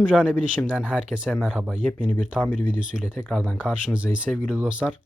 Ümrane Bilişim'den herkese merhaba. Yepyeni bir tamir videosu ile tekrardan karşınızdayız sevgili dostlar.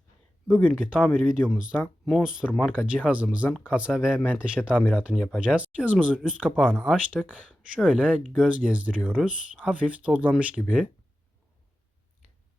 Bugünkü tamir videomuzda Monster marka cihazımızın kasa ve menteşe tamiratını yapacağız. Cihazımızın üst kapağını açtık. Şöyle göz gezdiriyoruz. Hafif tozlanmış gibi.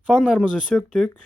Fanlarımızı söktük.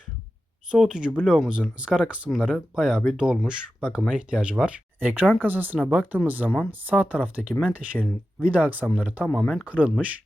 Soğutucu bloğumuzun ızgara kısımları bayağı bir dolmuş. Bakıma ihtiyacı var. Ekran kasasına baktığımız zaman sağ taraftaki menteşenin vida aksamları tamamen kırılmış.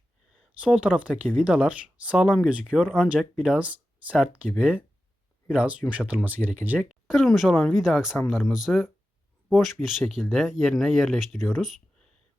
Sol taraftaki vidalar sağlam gözüküyor ancak biraz sert gibi biraz yumuşatılması gerekecek. Kırılmış olan vida aksamlarımızı boş bir şekilde yerine yerleştiriyoruz.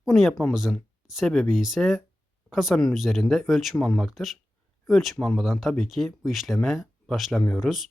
Bunu yapmamızın sebebi ise kasanın üzerinde ölçüm almaktır. Ölçüm almadan tabii ki bu işleme başlamıyoruz.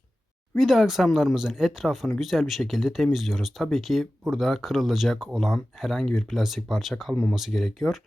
Vida aksamlarımızın etrafını güzel bir şekilde temizliyoruz. Tabii ki burada kırılacak olan herhangi bir plastik parça kalmaması gerekiyor.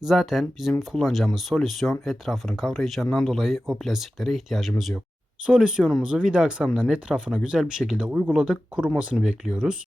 Zaten bizim kullanacağımız solüsyon etrafını kavrayacağından dolayı o plastiklere ihtiyacımız yok. Solüsyonumuzu vida aksamlarının etrafına güzel bir şekilde uyguladık. Kurumasını bekliyoruz.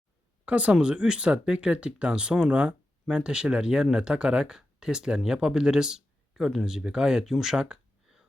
Kasamızı 3 saat beklettikten sonra menteşeler yerine takarak testlerini yapabiliriz. Gördüğünüz gibi gayet yumuşak.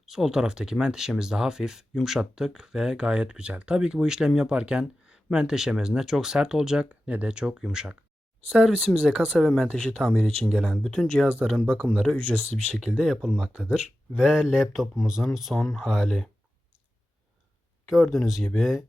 Sol taraftaki menteşemizi de hafif yumuşattık ve gayet güzel. Tabii ki bu işlemi yaparken menteşemiz ne çok sert olacak ne de çok yumuşak. Servisimize kasa ve menteşe tamiri için gelen bütün cihazların bakımları ücretsiz bir şekilde yapılmaktadır. Ve laptopumuzun son hali. Gördüğünüz gibi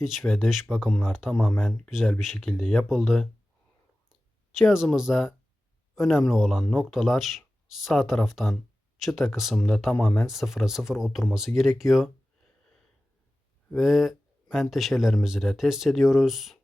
iç ve dış bakımlar tamamen güzel bir şekilde yapıldı. Cihazımızda önemli olan noktalar sağ taraftan çıta kısımda tamamen sıfıra sıfır oturması gerekiyor. Ve menteşelerimizi de test ediyoruz.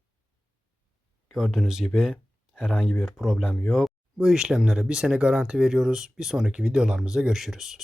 Gördüğünüz gibi herhangi bir problem yok. Bu işlemlere bir sene garanti veriyoruz. Bir sonraki videolarımızda görüşürüz.